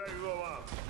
Ej, jak go?